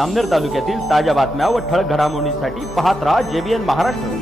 अमनेर तालुक्यातील ताज्या बातम्या व ठळक घडामोडींसाठी पाहत राहा जेबीएन महाराष्ट्र.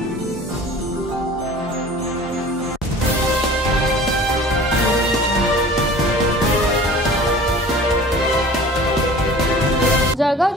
जळगाव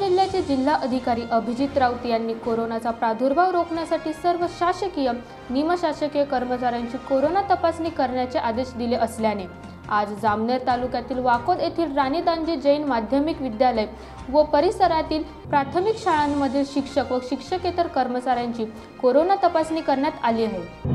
जिल्हा अधिकारी अभिजित राऊत यांनी कोरोनाचा प्रादुर्भाव रोखण्यासाठी सर्व शासकीय निमशासकीय कर्मचाऱ्यांची कोरोना तपासणी करण्याचे आदेश दिले असल्याने आज जामनेर तालुक्यातील वाकोद येथील राणी दांजे जैन माध्यमिक विद्यालय व परिसरातील प्राथमिक शाळांमधील शिक्षक व शिक्षकेतर कर्मचाऱ्यांची कोरोना तपासणी करण्यात आली आहे.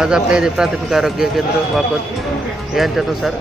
आज आपल्या इथे प्राथमिक आरोग्य केंद्र वापत यांच्यानुसार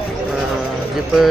जे प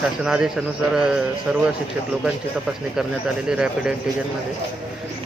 शासन आदेशानुसार सर्व शिक्षक लोकांची तपासणी करण्यात आलेली रॅपिड अँटीजनमध्ये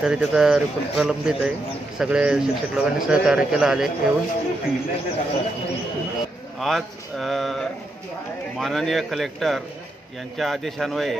तरी त्याचा रिपोर्ट प्रलंबित आहे. सगळे शिक्षक लोकांनी सहकार्य केलं आले येऊन. आज माननीय कलेक्टर यांच्या आदेशान्वये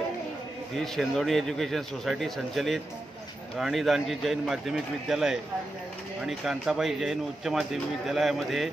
ही शेंदोणी एज्युकेशन सोसायटी संचलित राणी दानजी जैन माध्यमिक विद्यालय आणि कांताबाई जैन उच्च माध्यमिक विद्यालयामध्ये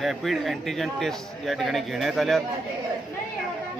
रॅपिड अँटीजन टेस्ट या ठिकाणी घेण्यात आल्यात.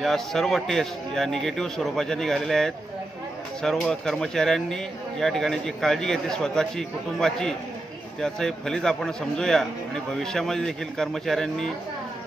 या सर्व टेस्ट या निगेटिव्ह स्वरूपाच्या निघालेल्या आहेत. सर्व कर्मचाऱ्यांनी या ठिकाणी जी काळजी घेतली स्वतःची कुटुंबाची त्याचं फलित आपण समजूया आणि भविष्यामध्ये देखील कर्मचाऱ्यांनी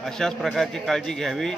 अशाच प्रकारची काळजी घ्यावी.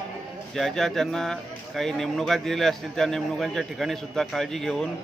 ज्या ज्या त्यांना काही नेमणुका दिलेल्या असतील त्या नेमणुकांच्या ठिकाणीसुद्धा काळजी घेऊन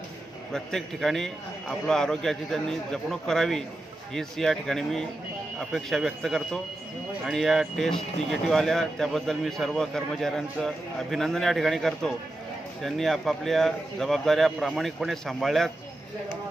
प्रत्येक ठिकाणी आपलं आरोग्याची त्यांनी जपणूक करावी हीच या ठिकाणी मी अपेक्षा व्यक्त करतो. आणि या टेस्ट निगेटिव्ह आल्या त्याबद्दल मी सर्व कर्मचाऱ्यांचं अभिनंदन या ठिकाणी करतो. त्यांनी आपापल्या जबाबदाऱ्या प्रामाणिकपणे सांभाळल्यात.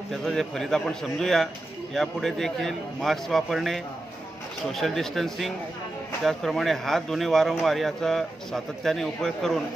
त्याचं जे फलित आपण समजूया यापुढे देखील मास्क वापरणे सोशल डिस्टन्सिंग त्याचप्रमाणे हात धुणे वारंवार याचा सातत्याने उपयोग करून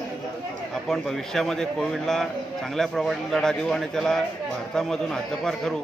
आपण भविष्यामध्ये कोविडला चांगल्या प्रमाणात लढा देऊ आणि त्याला भारतामधून हद्दपार करू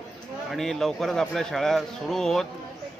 आणि लवकरच आपल्या शाळा सुरू होत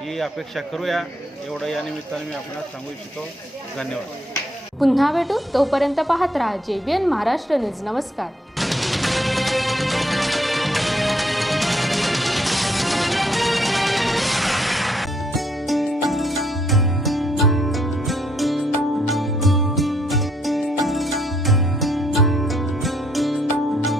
ही अपेक्षा करूया. एवढं या निमित्ताने मी आपणास सांगू इच्छितो. धन्यवाद. पुन्हा भेटू. तोपर्यंत पाहत राहा जेबीएन महाराष्ट्र न्यूज. नमस्कार.